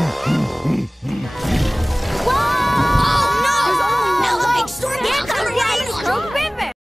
Hum, hum, hum.